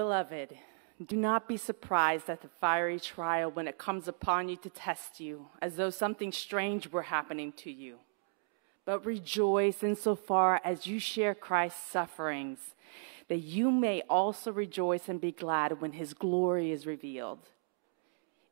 Beloved, do not be surprised at the fiery trial when it comes upon you to test you, as though something strange were happening to you. But rejoice insofar as you share Christ's sufferings, that you may also rejoice and be glad when his glory is revealed.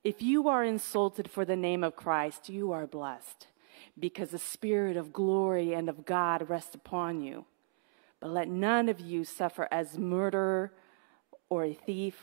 If you are insulted for the name of Christ, you are blessed, because the Spirit of glory and of God rests upon you. But let none of you suffer as murderer or a thief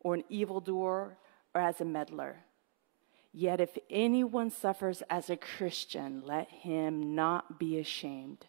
or an evildoer or as a meddler. Yet if anyone suffers as a Christian, let him not be ashamed,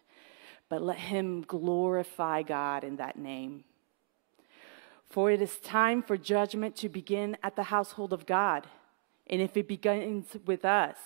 but let him glorify God in that name. For it is time for judgment to begin at the household of God. And if it begins with us,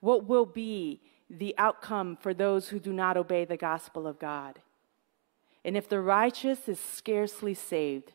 what will be the outcome for those who do not obey the gospel of God? And if the righteous is scarcely saved,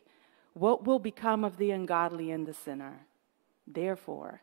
what will become of the ungodly and the sinner? Therefore,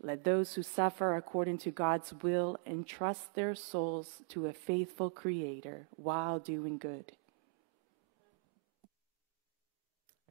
let those who suffer according to God's will entrust their souls to a faithful Creator while doing good.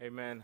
Amen.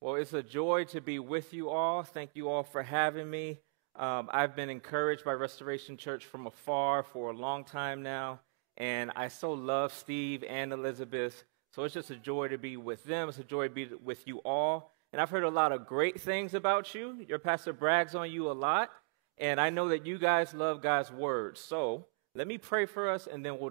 Well, it's a joy to be with you all. Thank you all for having me. Um, I've been encouraged by Restoration Church from afar for a long time now, and I so love Steve and Elizabeth. So it's just a joy to be with them. It's a joy to be with you all. And I've heard a lot of great things about you. Your pastor brags on you a lot. And I know that you guys love God's word. So let me pray for us, and then we'll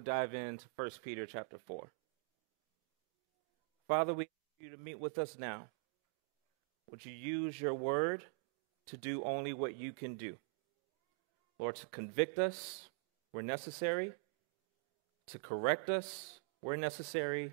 dive into 1 Peter chapter 4. Father, we ask you to meet with us now. Would you use your word to do only what you can do? Lord, to convict us where necessary, to correct us where necessary,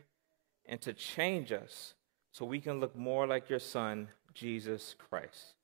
and to change us so we can look more like your Son, Jesus Christ.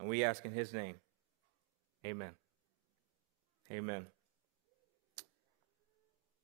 And we ask in his name. Amen. Amen.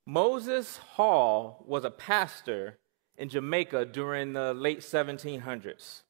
Moses Hall was a pastor in Jamaica during the late 1700s.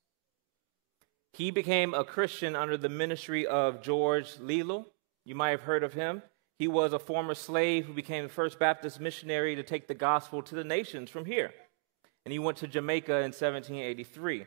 He became a Christian under the ministry of George Liele. You might have heard of him. He was a former slave who became the first Baptist missionary to take the gospel to the nations from here and he went to Jamaica in 1783.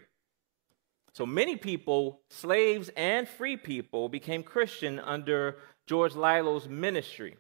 So many people, slaves and free people, became Christian under George Liele's ministry.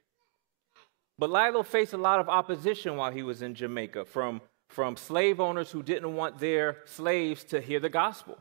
But Liele faced a lot of opposition while he was in Jamaica from, from slave owners who didn't want their slaves to hear the gospel,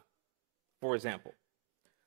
for example.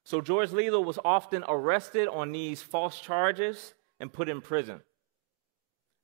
So George Liele was often arrested on these false charges and put in prison.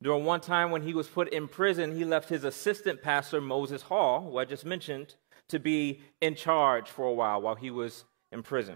During one time when he was put in prison, he left his assistant pastor, Moses Hall, who I just mentioned, to be in charge for a while while he was in prison.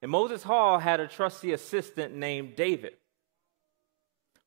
And Moses Hall had a trusty assistant named David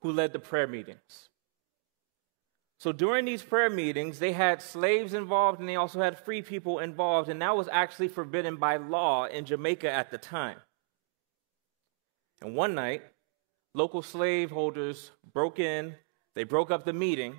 who led the prayer meetings. So during these prayer meetings, they had slaves involved and they also had free people involved, and that was actually forbidden by law in Jamaica at the time. And one night, local slaveholders broke in, they broke up the meeting,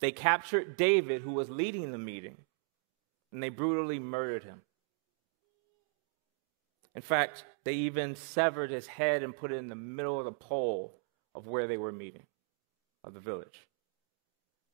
they captured David, who was leading the meeting, and they brutally murdered him. In fact, they even severed his head and put it in the middle of the pole of where they were meeting, of the village.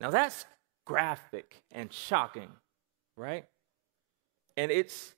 Now that's graphic and shocking, right? And it's,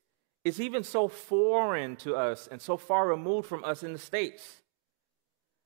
it's even so foreign to us and so far removed from us in the States.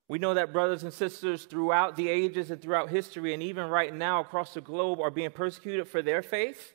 We know that brothers and sisters throughout the ages and throughout history, and even right now across the globe, are being persecuted for their faith.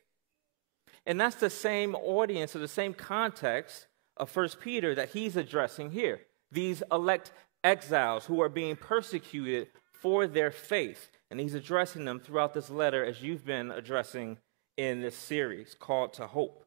And that's the same audience or the same context of First Peter that he's addressing here. These elect exiles who are being persecuted for their faith. And he's addressing them throughout this letter as you've been addressing in this series called To Hope.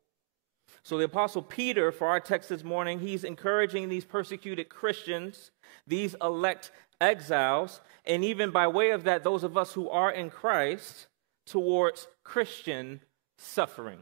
So, the Apostle Peter, for our text this morning, he's encouraging these persecuted Christians these elect exiles, and even by way of that, those of us who are in Christ towards Christian suffering,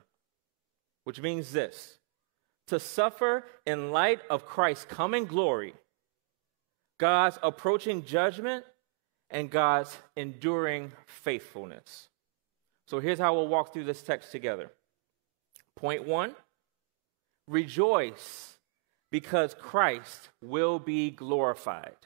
which means this to suffer in light of Christ's coming glory, God's approaching judgment, and God's enduring faithfulness. So here's how we'll walk through this text together. Point one rejoice because Christ will be glorified.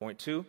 Point two,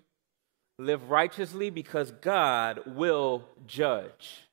live righteously because God will judge.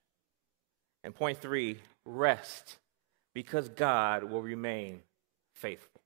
And point three, rest because God will remain faithful.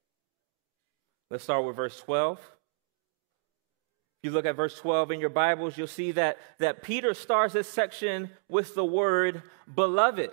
Let's start with verse 12. If you look at verse 12 in your Bibles, you'll see that, that Peter starts this section with the word beloved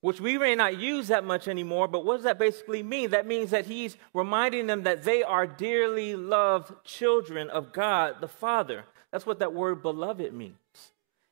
which we may not use that much anymore, but what does that basically mean? That means that he's reminding them that they are dearly loved children of God the Father. That's what that word beloved means.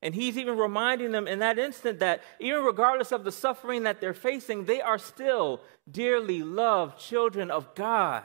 And he's even reminding them in that instant that even regardless of the suffering that they're facing, they are still dearly loved children of God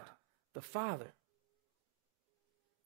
the Father.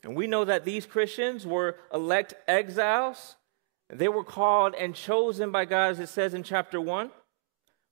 And we know that these Christians were elect exiles. They were called and chosen by God, as it says in chapter 1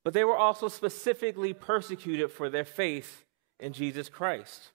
but they were also specifically persecuted for their faith in Jesus Christ.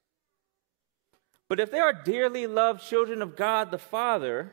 But if they are dearly loved children of God the Father,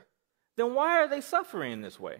then why are they suffering in this way?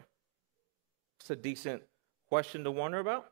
It's a decent question to wonder about.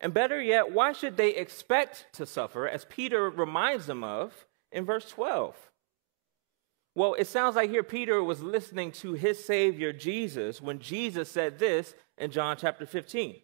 And better yet, why should they expect to suffer, as Peter reminds them of in verse 12? Well, it sounds like here Peter was listening to his Savior Jesus when Jesus said this in John chapter 15.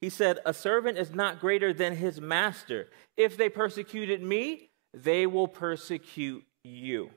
He said, A servant is not greater than his master. If they persecuted me, they will persecute you.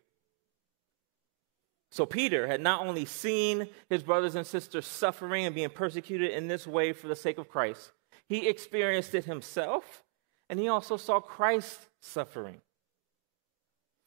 So Peter had not only seen his brothers and sisters suffering and being persecuted in this way for the sake of Christ, he experienced it himself, and he also saw Christ suffering.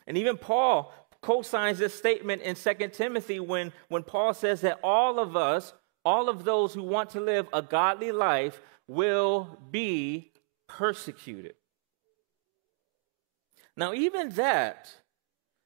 And even Paul co-signs this statement in 2 Timothy when, when Paul says that all of us all of those who want to live a godly life will be persecuted. Now, even that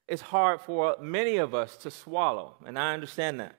is hard for many of us to swallow, and I understand that.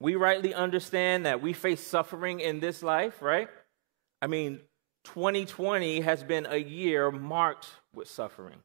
We rightly understand that we face suffering in this life, right? I mean, 2020 has been a year marked with suffering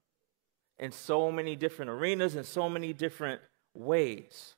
in so many different arenas, in so many different ways.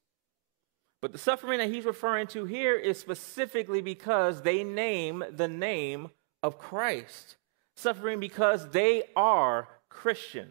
But the suffering that he's referring to here is specifically because they name the name of Christ. Suffering because they are Christians.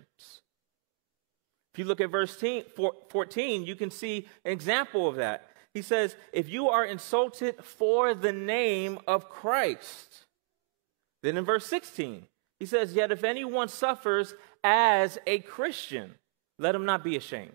If you look at verse 14, you can see an example of that. He says, If you are insulted for the name of Christ, then in verse 16, he says, Yet if anyone suffers as a Christian, let him not be ashamed.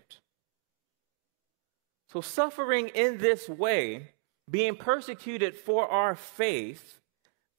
So, suffering in this way, being persecuted for our faith,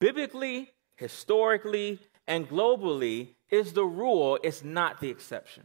biblically, historically, and globally, is the rule, it's not the exception.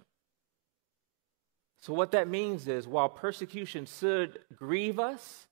So, what that means is while persecution should grieve us,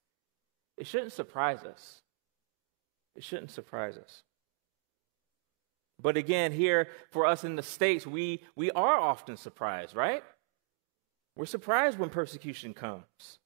it shouldn't surprise us. It shouldn't surprise us. But again, here for us in the States, we, we are often surprised, right? We're surprised when persecution comes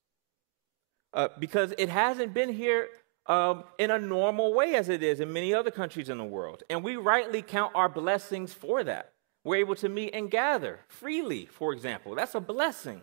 uh, because it hasn't been here um, in a normal way as it is in many other countries in the world. And we rightly count our blessings for that. We're able to meet and gather freely, for example. That's a blessing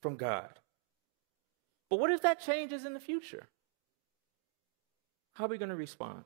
from God. But what if that changes in the future? How are we going to respond?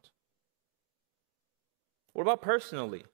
What about personally?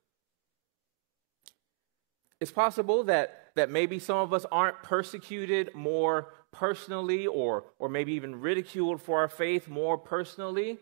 It's possible that, that maybe some of us aren't persecuted more personally or, or maybe even ridiculed for our faith more personally.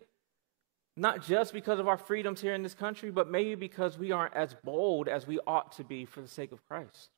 Not just because of our freedoms here in this country, but maybe because we aren't as bold as we ought to be for the sake of Christ.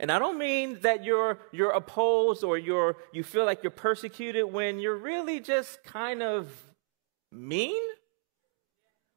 And I don't mean that you're, you're opposed or you're, you feel like you're persecuted when you're really just kind of mean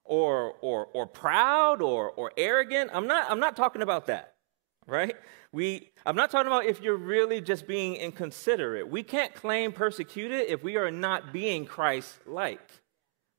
or, or, or proud or, or arrogant. I'm not, I'm not talking about that, right? We, I'm not talking about if you're really just being inconsiderate. We can't claim persecuted if we are not being Christ like.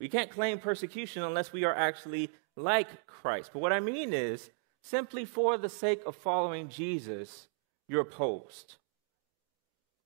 We can't claim persecution unless we are actually like Christ. But what I mean is, simply for the sake of following Jesus, you're opposed.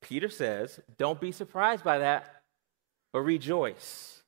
Peter says, don't be surprised by that, but rejoice.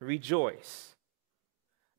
Rejoice.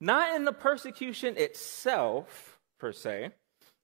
Not in the persecution itself, per se,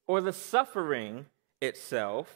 or the suffering itself,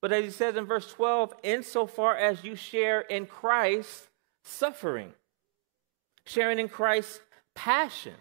but as he says in verse 12, insofar as you share in Christ's suffering, sharing in Christ's passion.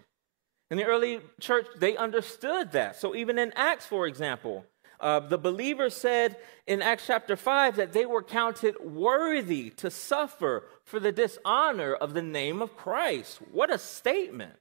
In the early church, they understood that. So even in Acts, for example, Uh, the believers said in Acts chapter 5 that they were counted worthy to suffer for the dishonor of the name of Christ. What a statement,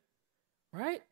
right?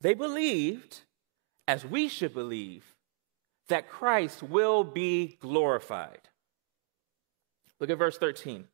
They believed, as we should believe, that Christ will be glorified. Look at verse 13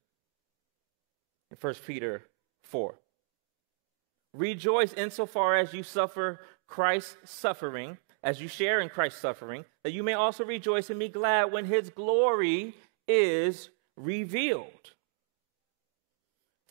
in 1 Peter 4. Rejoice insofar as you suffer Christ's suffering, as you share in Christ's suffering, that you may also rejoice and be glad when his glory is revealed.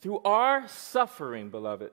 Through our suffering, beloved,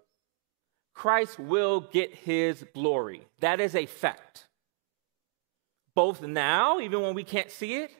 Christ will get his glory. That is a fact. Both now, even when we can't see it,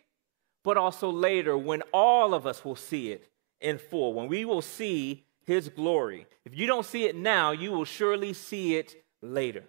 but also later when all of us will see it in full, when we will see his glory. If you don't see it now, you will surely see it later.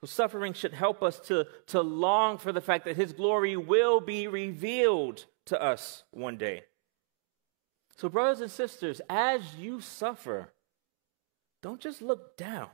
So, suffering should help us to, to long for the fact that his glory will be revealed to us one day. So, brothers and sisters, as you suffer, don't just look down.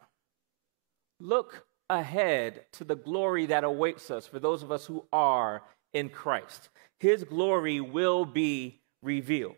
Look ahead to the glory that awaits us for those of us who are in Christ. His glory will be revealed.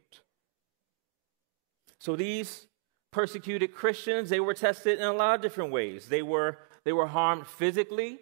So these persecuted Christians, they were tested in a lot of different ways. They were, they were harmed physically,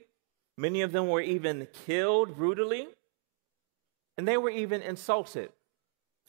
many of them were even killed brutally, and they were even insulted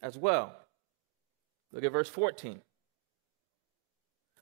as well. Look at verse 14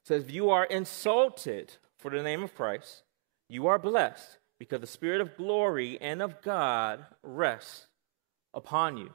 says, You are insulted for the name of Christ. You are blessed because the Spirit of glory and of God rests upon you.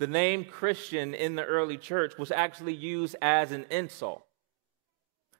The name Christian in the early church was actually used as an insult.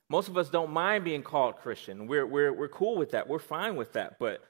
Most of us don't mind being called Christian. We're, we're, we're cool with that. We're fine with that. But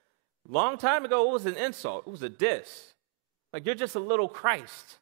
long time ago, it was an insult. It was a diss. Like, you're just a little Christ.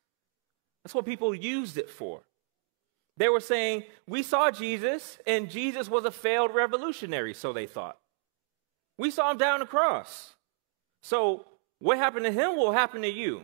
That's what people used it for. They were saying, We saw Jesus, and Jesus was a failed revolutionary, so they thought. We saw him down the cross. So what happened to him will happen to you.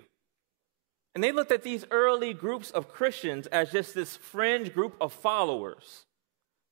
And they looked at these early groups of Christians as just this fringe group of followers.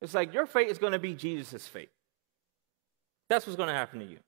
It's like your fate is going to be Jesus' fate. That's what's going to happen to you.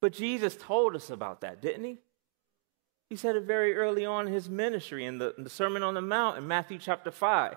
But Jesus told us about that, didn't he? He said it very early on in his ministry in the, in the Sermon on the Mount in Matthew chapter 5.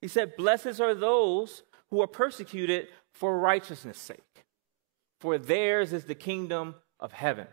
He said, Blessed are those who are persecuted for righteousness' sake, for theirs is the kingdom of heaven.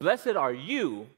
Blessed are you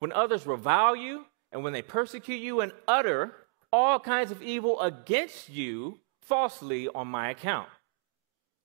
when others revile you and when they persecute you and utter all kinds of evil against you falsely on my account.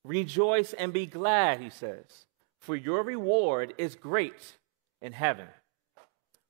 Rejoice and be glad, he says, for your reward is great in heaven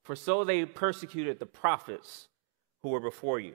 for so they persecuted the prophets who were before you.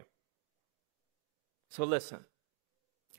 So listen,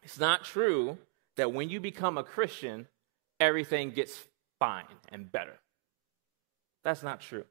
it's not true that when you become a Christian, everything gets fine and better. That's not true.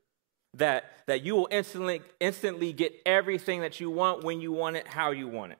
That, that you will instantly, instantly get everything that you want when you want it, how you want it.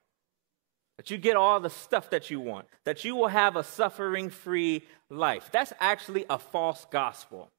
That you get all the stuff that you want. That you will have a suffering free life. That's actually a false gospel.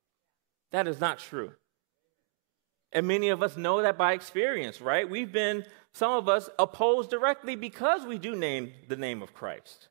That is not true. And many of us know that by experience, right? We've been, some of us, opposed directly because we do name the name of Christ.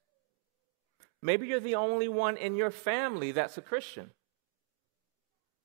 Maybe you're the only one in your family that's a Christian,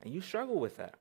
and you struggle with that.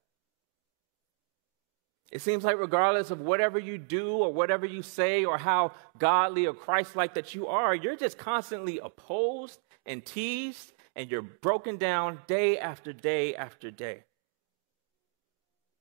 It seems like, regardless of whatever you do or whatever you say or how godly or Christ like that you are, you're just constantly opposed and teased, and you're broken down day after day after day.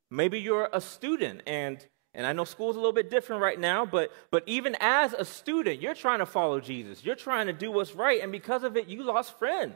Maybe you're a student and and I know school's a little bit different right now, but but even as a student, you're trying to follow Jesus. You're trying to do what's right and because of it you lost friends.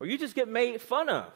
Or you just get made fun of,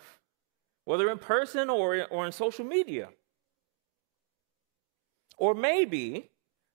whether in person or or in social media. Or maybe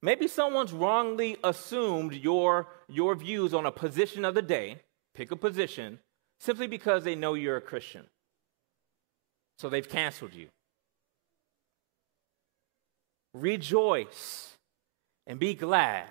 maybe someone's wrongly assumed your your views on a position of the day, pick a position, simply because they know you're a Christian. So they've canceled you. Rejoice and be glad.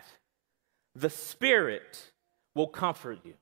The Spirit will comfort you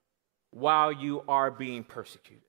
while you are being persecuted.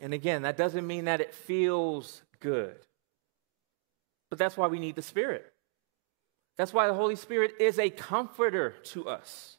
And again, that doesn't mean that it feels good. But that's why we need the Spirit. That's why the Holy Spirit is a comforter to us.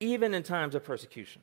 even in times of persecution.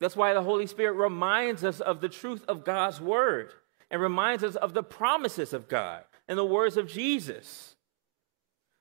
That's why the Holy Spirit reminds us of the truth of God's word and reminds us of the promises of God and the words of Jesus.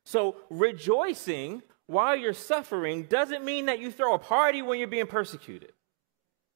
So, rejoicing while you're suffering doesn't mean that you throw a party when you're being persecuted.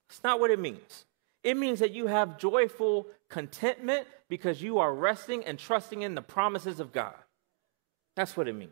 That's not what it means. It means that you have joyful contentment because you are resting and trusting in the promises of God. That's what it means.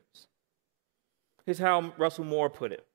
Here's how Russell Moore put it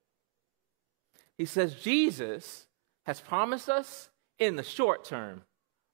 He says, Jesus has promised us in the short term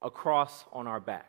a cross on our backs.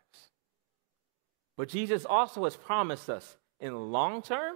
But Jesus also has promised us in the long term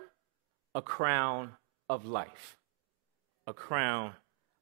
a crown of life. A crown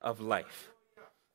of life.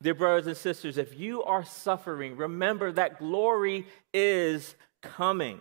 Dear brothers and sisters, if you are suffering, remember that glory is coming.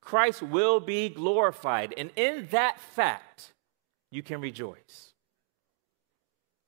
Christ will be glorified, and in that fact, you can rejoice.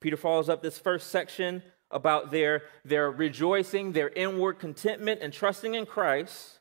Peter follows up this first section about their, their rejoicing, their inward contentment, and trusting in Christ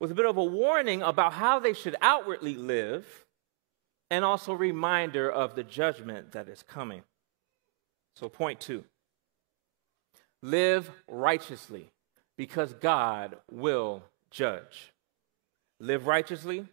with a bit of a warning about how they should outwardly live and also a reminder of the judgment that is coming. So, point two live righteously because God will judge. Live righteously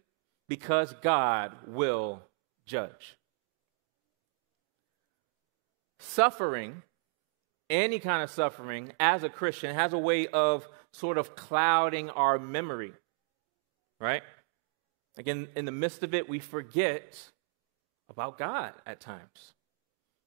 because God will judge. Suffering, any kind of suffering, as a Christian, has a way of sort of clouding our memory, right? Again, in the midst of it, we forget about God at times.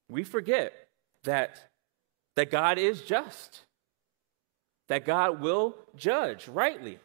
We forget that, that God is just, that God will judge rightly.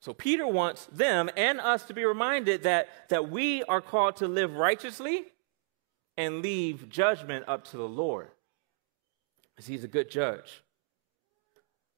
So Peter wants them and us to be reminded that, that we are called to live righteously and leave judgment up to the Lord, because he's a good judge.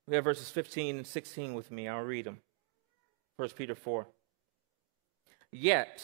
We have verses 15 and 16 with me. I'll read them. 1 Peter 4. Yet,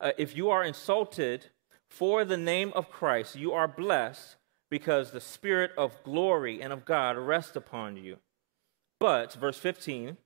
uh, if you are insulted for the name of Christ, you are blessed because the Spirit of glory and of God rests upon you. But, verse 15,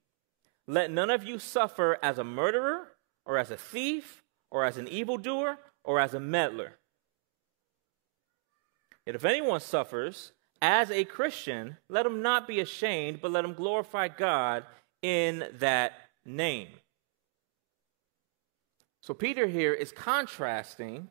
let none of you suffer as a murderer, or as a thief, or as an evildoer, or as a meddler. Yet if anyone suffers as a Christian, let him not be ashamed, but let him glorify God in that name. So Peter here is contrasting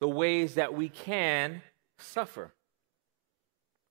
the ways that we can suffer.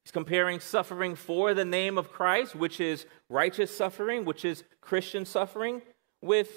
He's comparing suffering for the name of Christ, which is righteous suffering, which is Christian suffering, with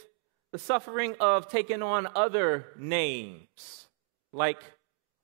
the suffering of taking on other names like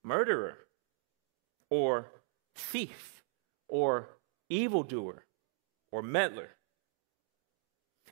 murderer or thief or evildoer or meddler.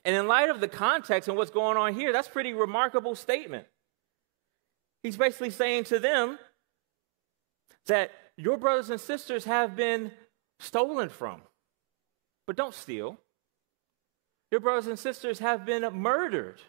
And in light of the context and what's going on here, that's pretty remarkable statement. He's basically saying to them that your brothers and sisters have been stolen from, but don't steal. Your brothers and sisters have been murdered,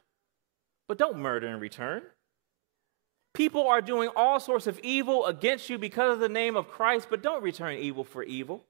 but don't murder in return. People are doing all sorts of evil against you because of the name of Christ, but don't return evil for evil.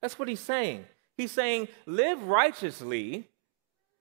That's what he's saying. He's saying, live righteously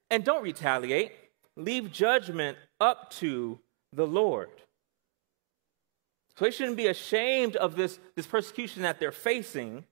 and don't retaliate. Leave judgment up to the Lord. So they shouldn't be ashamed of this, this persecution that they're facing,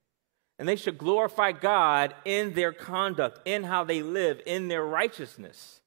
and they should glorify God in their conduct, in how they live, in their righteousness.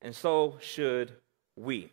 And so should we.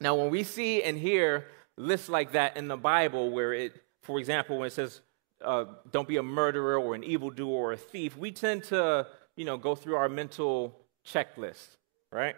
Now, when we see and hear lists like that in the Bible, where it, for example, when it says, uh, don't be a murderer or an evildoer or a thief, we tend to, you know, go through our mental checklist, right?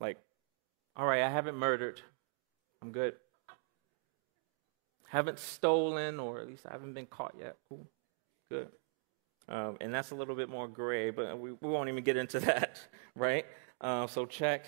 Like, all right, I haven't murdered. I'm good. Haven't stolen, or at least I haven't been caught yet. Cool. Good. Um, and that's a little bit more gray, but we, we won't even get into that, right? Uh, so check,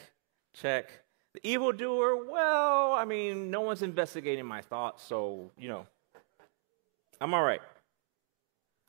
check. The evildoer, well, I mean, no one's investigating my thoughts, so, you know, I'm all right.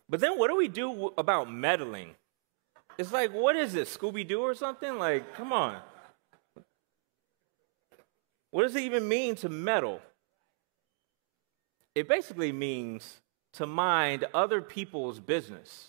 But then what do we do about meddling? It's like, what is this, Scooby Doo or something? Like, come on. What does it even mean to meddle? It basically means to mind other people's business.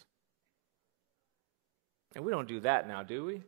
And we don't do that now, do we?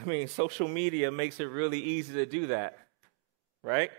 I mean, social media makes it really easy to do that, right?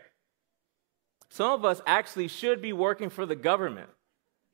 Some of us actually should be working for the government,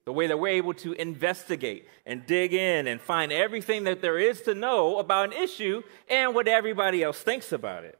the way that we're able to investigate and dig in and find everything that there is to know about an issue and what everybody else thinks about it,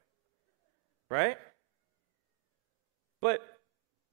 right? But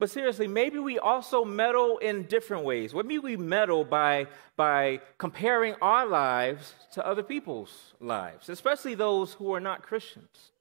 but seriously, maybe we also meddle in different ways. Maybe we meddle by, by comparing our lives to other people's lives, especially those who are not Christians.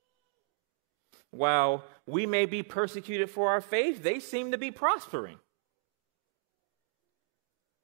While we may be persecuted for our faith, they seem to be prospering.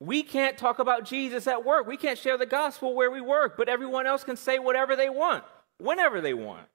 We can't talk about Jesus at work. We can't share the gospel where we work, but everyone else can say whatever they want, whenever they want.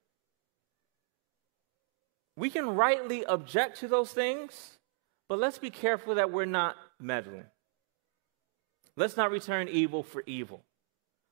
We can rightly object to those things, but let's be careful that we're not meddling. Let's not return evil for evil.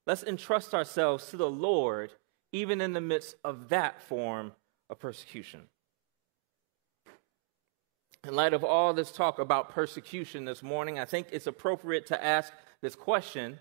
Let's entrust ourselves to the Lord, even in the midst of that form of persecution. In light of all this talk about persecution this morning, I think it's appropriate to ask this question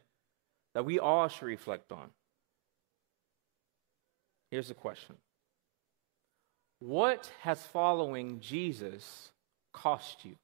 that we all should reflect on. Here's the question what has following Jesus cost you?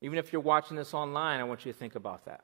Even if you're watching this online, I want you to think about that.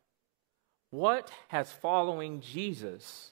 What has following Jesus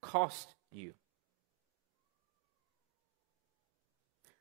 cost you?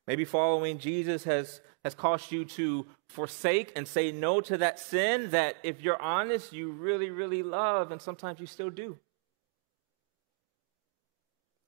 Maybe following Jesus has, has cost you to forsake and say no to that sin that, if you're honest, you really, really love, and sometimes you still do.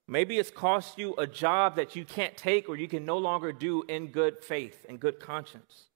Maybe it's cost you a job that you can't take or you can no longer do in good faith and good conscience.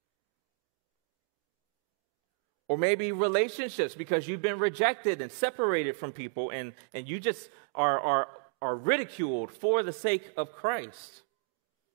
Or maybe relationships because you've been rejected and separated from people and, and you just are, are, are ridiculed for the sake of Christ.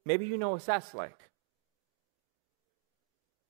Maybe you know what that's like.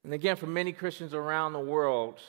And again, for many Christians around the world,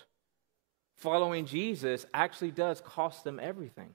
following Jesus actually does cost them everything.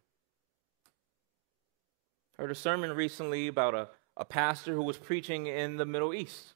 Heard a sermon recently about a, a pastor who was preaching in the Middle East.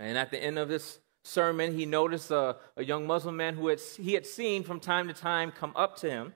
And at the end of this sermon, he noticed a, a young Muslim man who had, he had seen from time to time come up to him.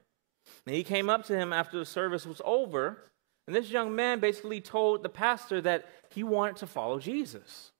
And he came up to him after the service was over. And this young man basically told the pastor that he wanted to follow Jesus.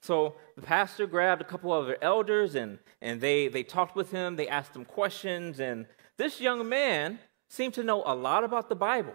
So the pastor grabbed a couple other elders and, and they, they talked with him. They asked him questions. And this young man seemed to know a lot about the Bible.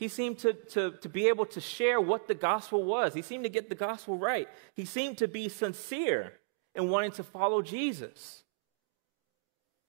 He seemed to, to, to be able to share what the gospel was. He seemed to get the gospel right. He seemed to be sincere in wanting to follow Jesus.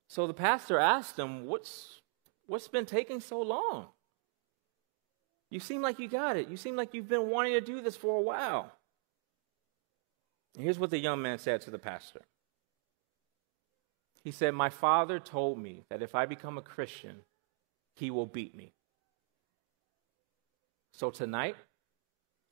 So the pastor asked him, What's, what's been taking so long? You seem like you got it. You seem like you've been wanting to do this for a while. And here's what the young man said to the pastor He said, My father told me that if I become a Christian, he will beat me. So tonight,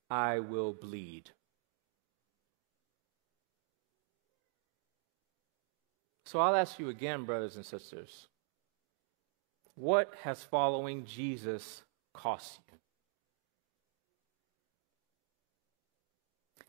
I will bleed. So I'll ask you again, brothers and sisters what has following Jesus cost you?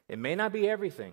It may not be everything,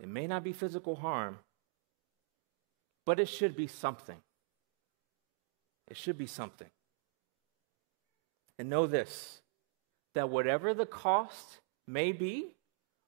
it may not be physical harm, but it should be something. It should be something. And know this that whatever the cost may be,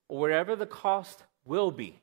or whatever the cost will be,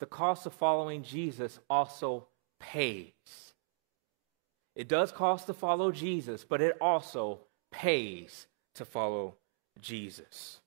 the cost of following Jesus also pays. It does cost to follow Jesus, but it also pays to follow Jesus.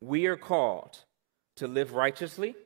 We are called to live righteously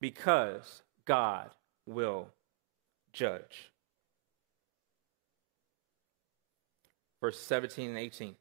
because God will judge. Verse 17 and 18.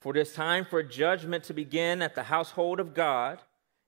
For it is time for judgment to begin at the household of God,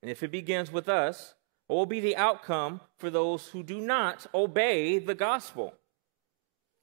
and if it begins with us, what will be the outcome for those who do not obey the gospel?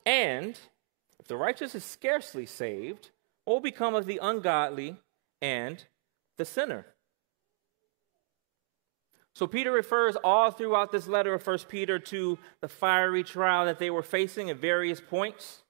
And if the righteous is scarcely saved, what will become of the ungodly and the sinner? So Peter refers all throughout this letter of 1 Peter to the fiery trial that they were facing at various points.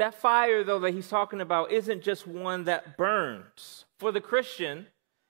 That fire, though, that he's talking about isn't just one that burns. For the Christian,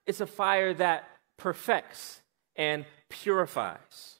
it's a fire that perfects and purifies.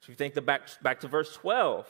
So you think the back, back to verse 12.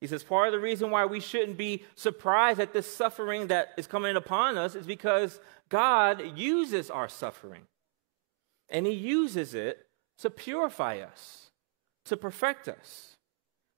He says, part of the reason why we shouldn't be surprised at this suffering that is coming upon us is because God uses our suffering. And He uses it to purify us, to perfect us,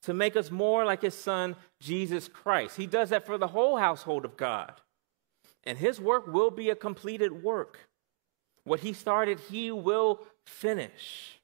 to make us more like His Son, Jesus Christ. He does that for the whole household of God. And His work will be a completed work. What He started, He will finish.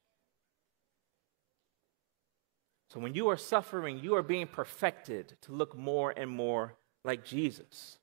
So when you are suffering, you are being perfected to look more and more like Jesus.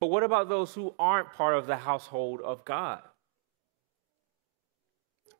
But what about those who aren't part of the household of God?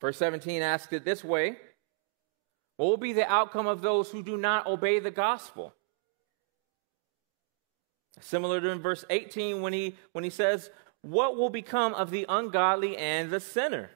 Verse 17 asks it this way What will be the outcome of those who do not obey the gospel? Similar to in verse 18 when he, when he says, What will become of the ungodly and the sinner?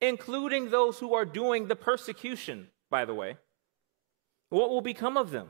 including those who are doing the persecution, by the way. What will become of them?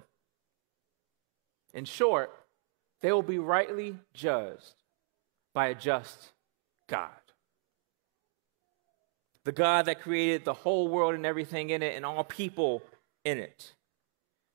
In short, they will be rightly judged by a just God. The God that created the whole world and everything in it and all people in it.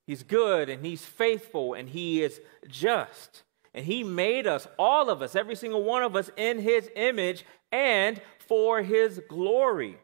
He's good and he's faithful and he is just. And he made us, all of us, every single one of us, in his image and for his glory.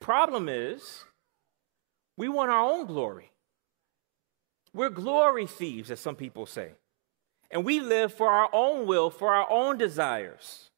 Problem is, we want our own glory. We're glory thieves, as some people say. And we live for our own will, for our own desires.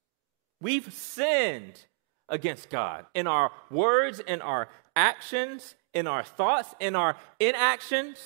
We've sinned against God in our words, in our actions, in our thoughts, in our inactions.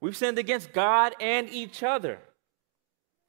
We've sinned against God and each other.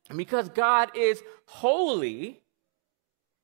And because God is holy,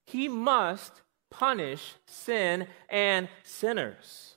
he must punish sin and sinners.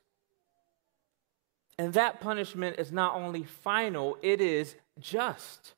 And that punishment is not only final, it is just.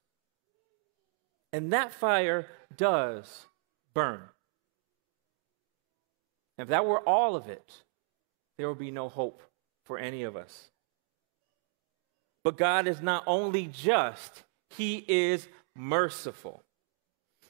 And that fire does burn. If that were all of it, there would be no hope for any of us. But God is not only just, He is merciful.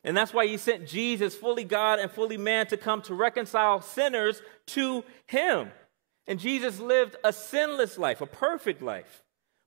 And that's why he sent Jesus, fully God and fully man, to come to reconcile sinners to him. And Jesus lived a sinless life, a perfect life.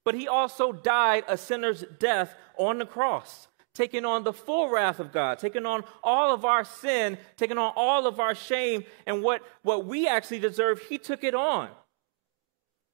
But he also died a sinner's death on the cross, taking on the full wrath of God, taking on all of our sin, taking on all of our shame, and what, what we actually deserve, he took it on.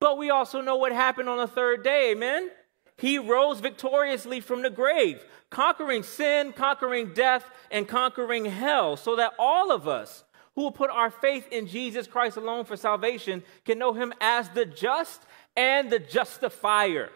But we also know what happened on the third day, amen? He rose victoriously from the grave conquering sin, conquering death, and conquering hell, so that all of us who will put our faith in Jesus Christ alone for salvation can know him as the just and the justifier.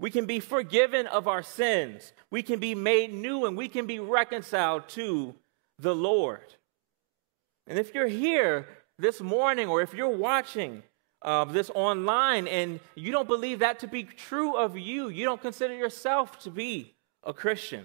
We can be forgiven of our sins. We can be made new and we can be reconciled to the Lord. And if you're here this morning or if you're watching uh, this online and you don't believe that to be true of you, you don't consider yourself to be a Christian.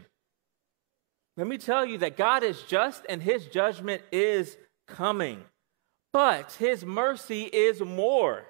Let me tell you that God is just and his judgment is coming, but his mercy is more.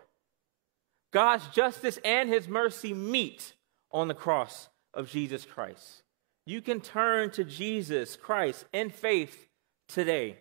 God's justice and his mercy meet on the cross of Jesus Christ. You can turn to Jesus Christ in faith today.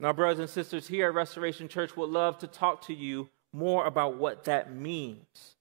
Now, brothers and sisters here at Restoration Church would love to talk to you more about what that means.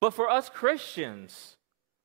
But for us Christians,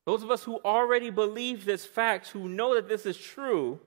those of us who already believe this fact, who know that this is true,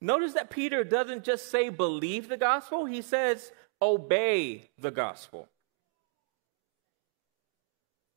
notice that Peter doesn't just say believe the gospel, he says obey the gospel.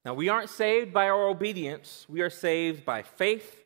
Now, we aren't saved by our obedience, we are saved by faith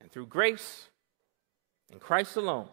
and through grace in Christ alone.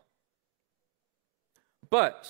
But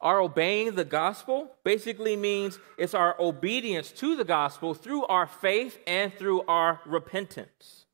our obeying the gospel basically means it's our obedience to the gospel through our faith and through our repentance.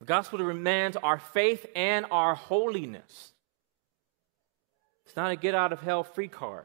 The gospel demands our faith and our holiness. It's not a get out of hell free card.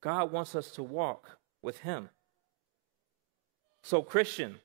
God wants us to walk with Him. So, Christian,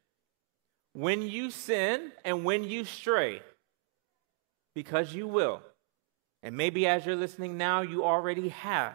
when you sin and when you stray, because you will, and maybe as you're listening now, you already have,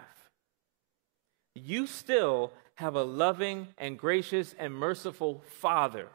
you still have a loving and gracious and merciful Father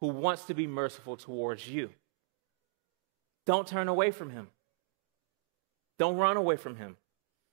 who wants to be merciful towards you. Don't turn away from him. Don't run away from him.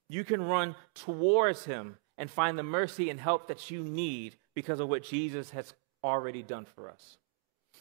You can run towards him and find the mercy and help that you need because of what Jesus has already done for us.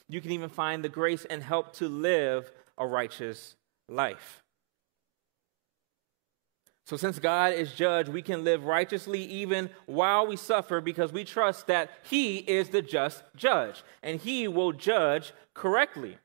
You can even find the grace and help to live a righteous life. So, since God is judge, we can live righteously even while we suffer because we trust that He is the just judge and He will judge correctly.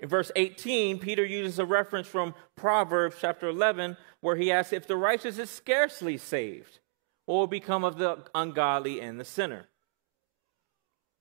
In verse 18, Peter uses a reference from Proverbs chapter 11 where he asks, If the righteous is scarcely saved, what will become of the ungodly and the sinner?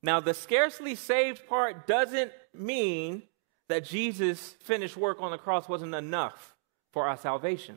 Now, the scarcely saved part doesn't mean that Jesus' finished work on the cross wasn't enough for our salvation.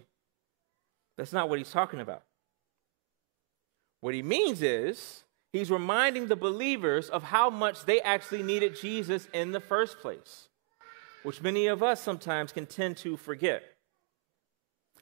That's not what he's talking about. What he means is he's reminding the believers of how much they actually needed Jesus in the first place, which many of us sometimes can tend to forget.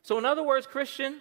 So, in other words, Christian,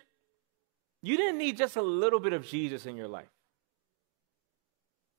you didn't need just a little bit of Jesus in your life.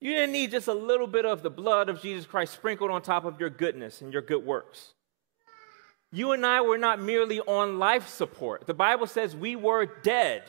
You didn't need just a little bit of the blood of Jesus Christ sprinkled on top of your goodness and your good works. You and I were not merely on life support. The Bible says we were dead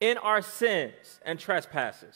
in our sins and trespasses,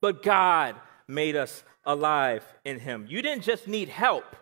but God made us alive in Him. You didn't just need help,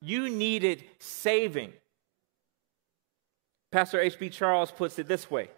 you needed saving. Pastor H.B. Charles puts it this way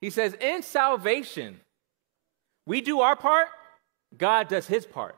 He says, In salvation, we do our part, God does His part.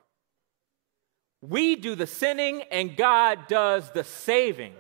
We do the sinning, and God does the saving.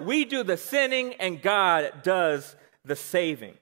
We do the sinning and God does the saving.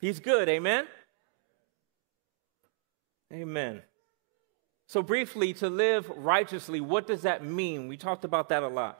He's good, amen? Amen. So, briefly, to live righteously, what does that mean? We talked about that a lot.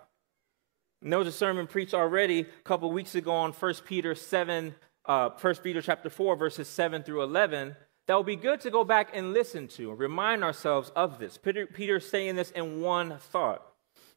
And there was a sermon preached already a couple weeks ago on 1 Peter 7, uh, 1 Peter chapter 4, verses 7 through 11. That would be good to go back and listen to, remind ourselves of this. Peter, Peter's saying this in one thought.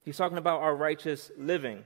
He's talking about our righteous living.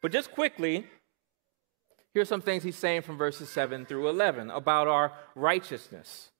But just quickly, here's some things he's saying from verses 7 through 11 about our righteousness.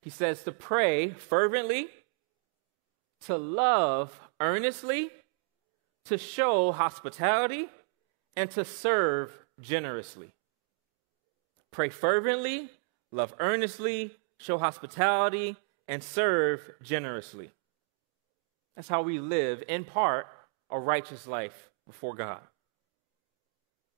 He says to pray fervently, to love earnestly, to show hospitality, and to serve generously. Pray fervently, love earnestly, show hospitality, and serve generously. That's how we live, in part, a righteous life before God.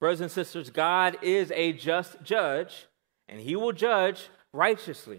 Brothers and sisters, God is a just judge, and he will judge righteously.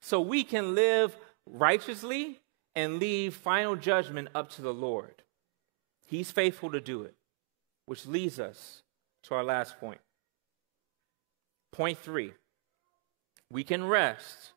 So we can live righteously and leave final judgment up to the Lord. He's faithful to do it, which leads us to our last point. Point three we can rest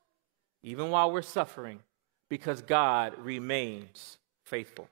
even while we're suffering because God remains faithful.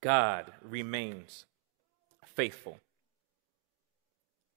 God remains faithful.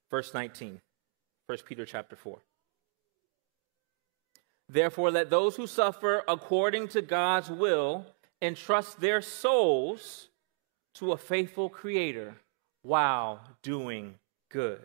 Verse 19, 1 Peter chapter 4. Therefore, let those who suffer according to God's will entrust their souls to a faithful Creator while doing good.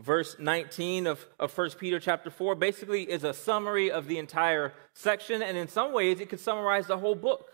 Verse 19 of, of 1 Peter chapter 4 basically is a summary of the entire section, and in some ways, it could summarize the whole book.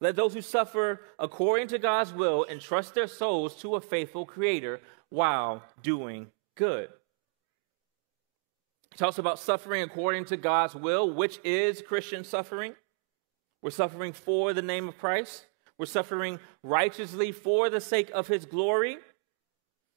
Let those who suffer according to God's will entrust their souls to a faithful Creator while doing good. It talks about suffering according to God's will, which is Christian suffering. We're suffering for the name of Christ. We're suffering righteously for the sake of his glory.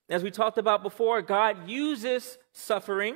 As we talked about before, God uses suffering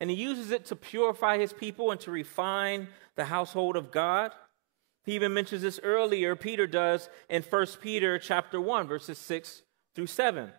and he uses it to purify his people and to refine the household of God. He even mentions this earlier, Peter does in 1 Peter chapter 1, verses 6 through 7,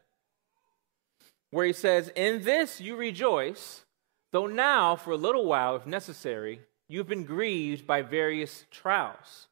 where he says, In this you rejoice, though now, for a little while, if necessary, you've been grieved by various trials,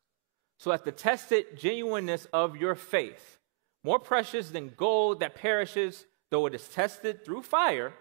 so that the tested genuineness of your faith, more precious than gold that perishes, though it is tested through fire,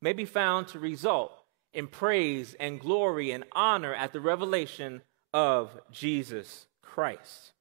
may be found to result in praise and glory and honor at the revelation of Jesus Christ.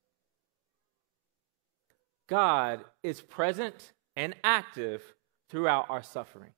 God is present and active throughout our suffering.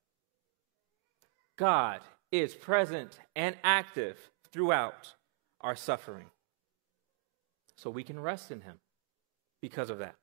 God is present and active throughout our suffering. So we can rest in Him because of that.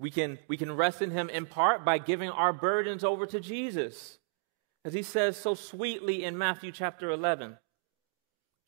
We can, we can rest in Him in part by giving our burdens over to Jesus. As He says so sweetly in Matthew chapter 11,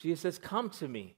Jesus says, Come to me,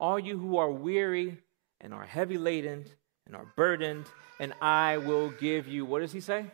all you who are weary and are heavy laden and are burdened, and I will give you, what does He say?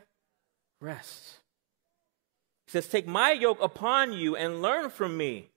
Rest. He says, Take my yoke upon you and learn from me.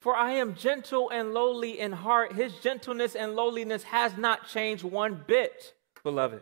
For I am gentle and lowly in heart. His gentleness and lowliness has not changed one bit, beloved.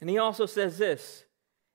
And he also says this,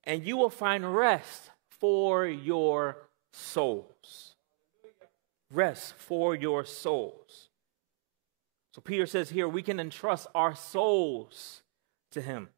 and you will find rest for your souls. Rest for your souls. So Peter says here, we can entrust our souls to him.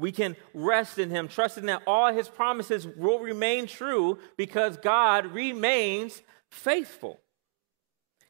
We can rest in him, trusting that all his promises will remain true because God remains faithful.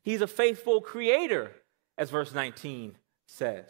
He's a faithful creator, as verse 19 says.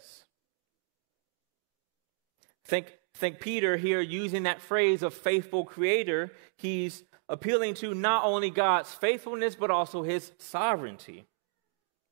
Think, think Peter here using that phrase of faithful creator, he's appealing to not only God's faithfulness, but also his sovereignty.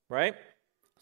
Right?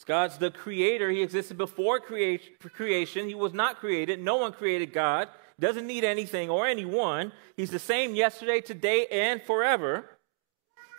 God's the creator. He existed before creation. He was not created. No one created God. Doesn't need anything or anyone. He's the same yesterday, today, and forever.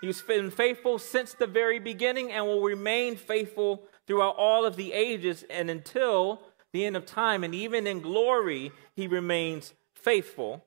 He's been faithful since the very beginning and will remain faithful throughout all of the ages and until the end of time. And even in glory, he remains faithful.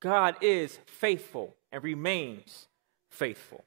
God is faithful and remains faithful.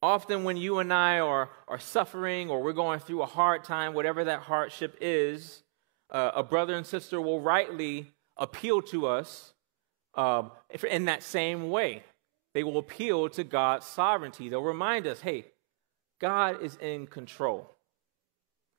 Often, when you and I are, are suffering or we're going through a hard time, whatever that hardship is, uh, a brother and sister will rightly appeal to us um, in that same way. They will appeal to God's sovereignty. They'll remind us hey, God is in control.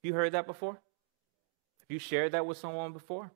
Have you heard that before? Have you shared that with someone before?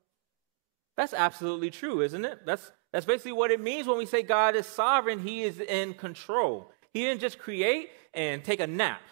That's absolutely true, isn't it? That's, that's basically what it means when we say God is sovereign, He is in control. He didn't just create and take a nap,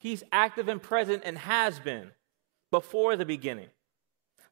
He's active and present and has been before the beginning.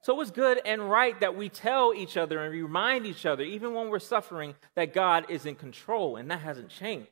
So it's good and right that we tell each other and remind each other, even when we're suffering, that God is in control, and that hasn't changed.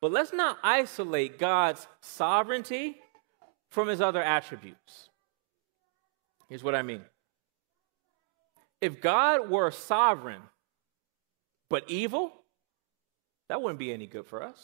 But let's not isolate God's sovereignty from his other attributes. Here's what I mean. If God were sovereign but evil, that wouldn't be any good for us,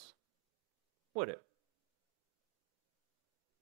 would it?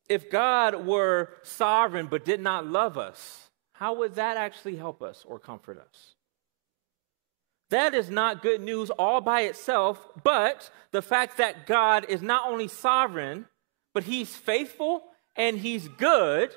If God were sovereign but did not love us, how would that actually help us or comfort us? That is not good news all by itself, but the fact that God is not only sovereign, but He's faithful and He's good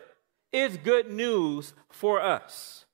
is good news for us.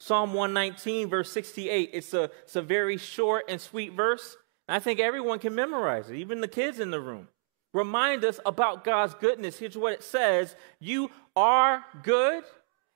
Psalm 119, verse 68. It's a, it's a very short and sweet verse. I think everyone can memorize it, even the kids in the room. Remind us about God's goodness. Here's what it says You are good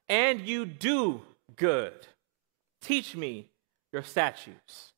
and you do good. Teach me your statutes.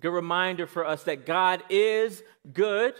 Good reminder for us that God is good,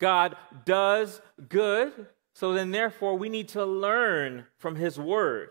God does good. So then, therefore, we need to learn from His Word.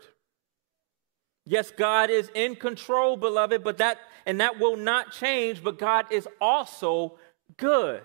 Yes, God is in control, beloved, but that and that will not change, but God is also good.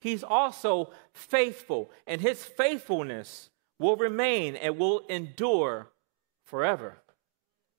He's also faithful, and his faithfulness will remain and will endure forever.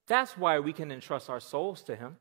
That's why we can entrust our souls to him.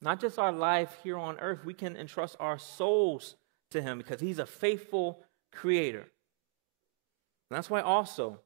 Not just our life here on earth, we can entrust our souls to him because he's a faithful creator. And that's why also,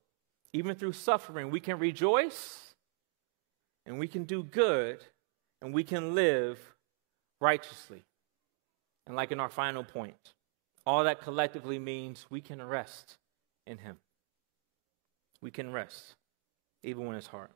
even through suffering, we can rejoice and we can do good and we can live righteously. And like in our final point, all that collectively means we can rest in Him. We can rest, even when it's hard.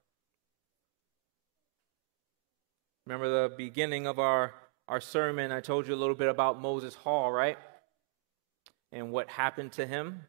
Remember the beginning of our, our sermon, I told you a little bit about Moses Hall, right? And what happened to him,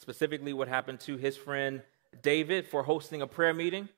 specifically what happened to his friend David for hosting a prayer meeting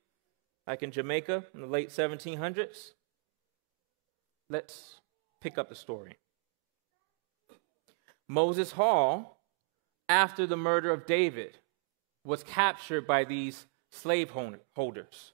like in Jamaica in the late 1700s? Let's pick up the story. Moses Hall, after the murder of David, was captured by these slave holders.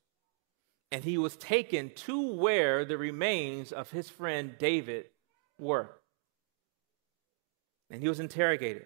and he was taken to where the remains of his friend David were. And he was interrogated.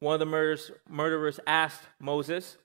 One of the murderers, murderers asked Moses,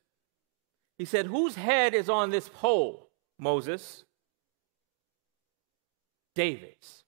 he said, Whose head is on this pole, Moses? David's,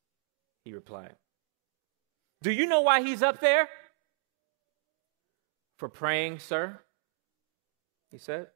he replied. Do you know why he's up there? For praying, sir, he said.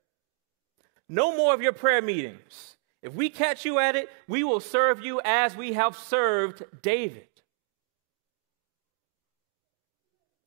No more of your prayer meetings. If we catch you at it, we will serve you as we have served David.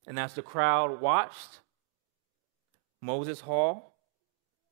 And as the crowd watched, Moses Hall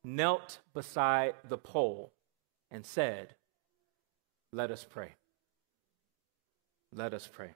knelt beside the pole and said, Let us pray. Let us pray.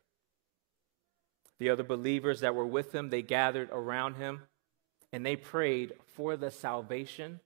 The other believers that were with him, they gathered around him and they prayed for the salvation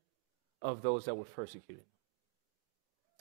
of those that were persecuted.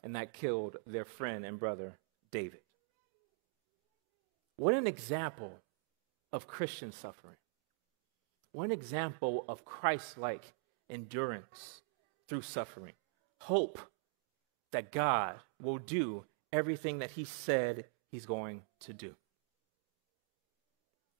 And that killed their friend and brother, David. What an example of Christian suffering. What an example of Christ like endurance through suffering. Hope that God will do everything that He said He's going to do.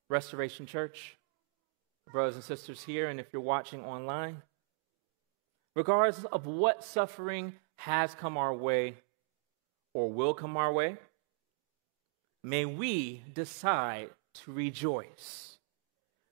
Restoration Church, brothers and sisters here, and if you're watching online, regardless of what suffering has come our way or will come our way, may we decide to rejoice.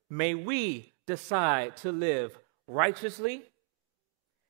May we decide to live righteously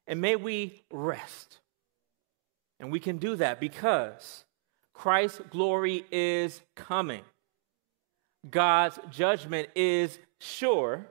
and may we rest. And we can do that because Christ's glory is coming. God's judgment is sure,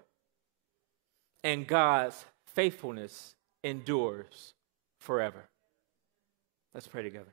and God's faithfulness endures forever. Let's pray together.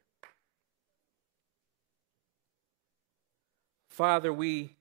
Father, we,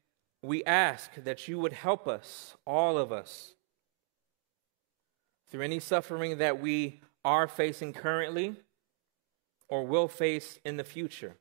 we ask that you would help us, all of us, through any suffering that we are facing currently or will face in the future,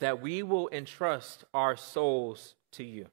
that we will entrust our souls to you.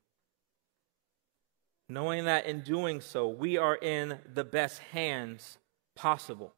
Knowing that in doing so, we are in the best hands possible.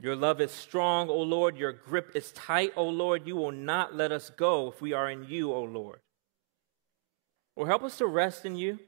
Your love is strong, O Lord. Your grip is tight, O Lord. You will not let us go if we are in you, O Lord. Or help us to rest in you.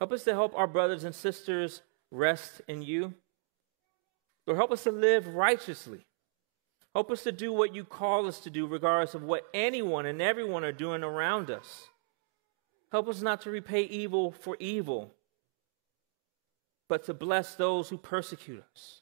Help us to help our brothers and sisters rest in you. Lord, help us to live righteously. Help us to do what you call us to do, regardless of what anyone and everyone are doing around us. Help us not to repay evil for evil, but to bless those who persecute us.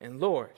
And Lord,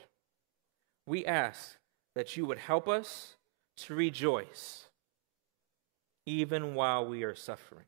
we ask that you would help us to rejoice even while we are suffering.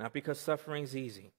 Not because suffering's easy,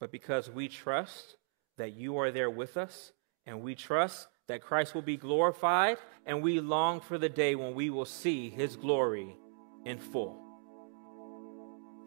but because we trust that you are there with us, and we trust that Christ will be glorified, and we long for the day when we will see his glory in full.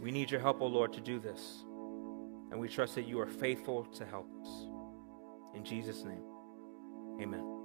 We need your help, O oh Lord, to do this, and we trust that you are faithful to help us. In Jesus' name, amen.